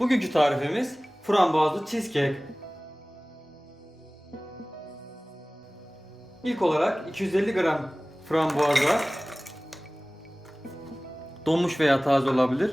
Bugünkü tarifimiz frambuazlı cheesecake. İlk olarak 250 gram frambuaza donmuş veya taze olabilir.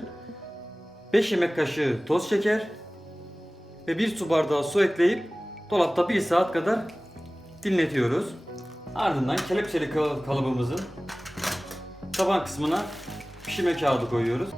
5 yemek kaşığı toz şeker ve 1 su bardağı su ekleyip dolapta 1 saat kadar dinletiyoruz. Ardından kelepçeli kal- kalıbımızın taban kısmına pişirme kağıdı koyuyoruz.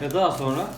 Ve daha sonra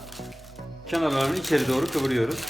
kenarlarını içeri doğru kıvırıyoruz.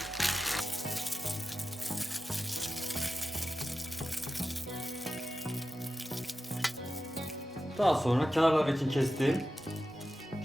Daha sonra kenarlar için kestiğim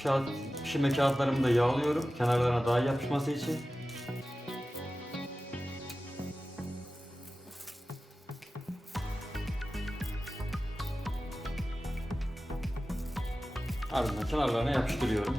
kağıt, pişirme kağıtlarımı da yağlıyorum kenarlarına daha yapışması için. Ardından kenarlarına yapıştırıyorum.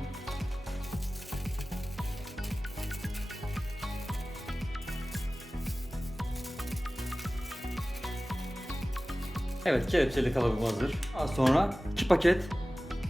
Evet kelepçeli kalıbım hazır. Az sonra 2 paket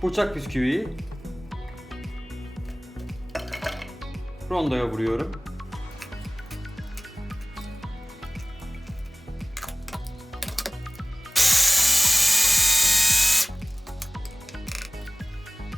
bıçak bisküviyi rondoya vuruyorum.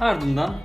Ardından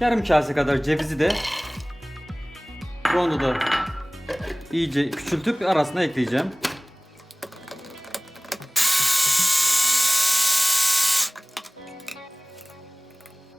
yarım kase kadar cevizi de rondoda iyice küçültüp arasına ekleyeceğim.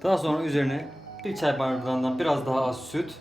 Daha sonra üzerine bir çay bardağından biraz daha az süt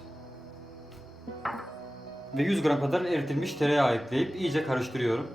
ve 100 gram kadar eritilmiş tereyağı ekleyip iyice karıştırıyorum.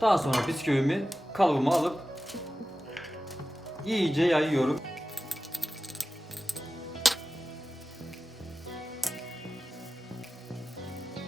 Daha sonra bisküvimi kalıbıma alıp iyice yayıyorum.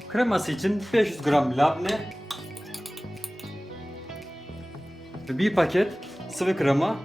Kreması için 500 gram labne ve bir paket sıvı krema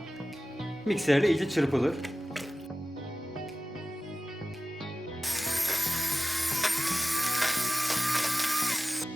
mikserle iyice çırpılır.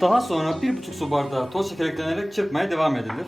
Daha sonra 1,5 su bardağı toz şeker eklenerek çırpmaya devam edilir.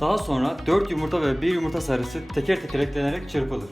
Daha sonra 4 yumurta ve 1 yumurta sarısı teker teker eklenerek çırpılır.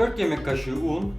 Dört yemek kaşığı un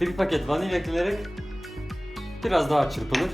ve bir paket vanilya eklenerek biraz daha çırpılır.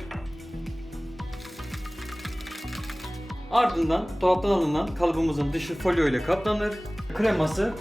Ardından dolaptan alınan kalıbımızın dışı folyo ile kaplanır. Kreması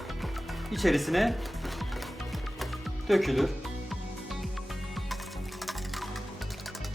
içerisine dökülür.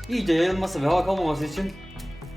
İyice yayılması ve hava kalmaması için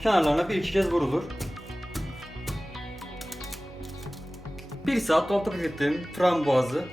kenarlarına bir iki kez vurulur. Bir saat dolapta beklettiğim frambuazı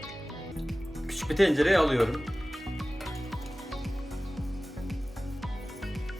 küçük bir tencereye alıyorum.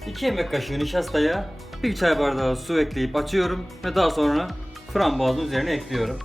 2 yemek kaşığı nişastaya bir çay bardağı su ekleyip açıyorum ve daha sonra frambuazın üzerine ekliyorum.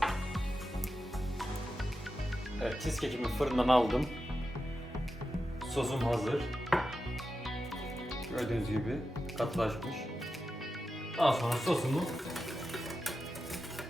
Evet, cheesecake'imi fırından aldım. Sosum hazır. Gördüğünüz gibi katılaşmış. Daha sonra sosumu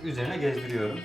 üzerine gezdiriyorum.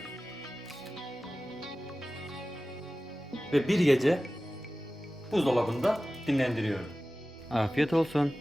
Ve bir gece buzdolabında dinlendiriyorum. Afiyet olsun.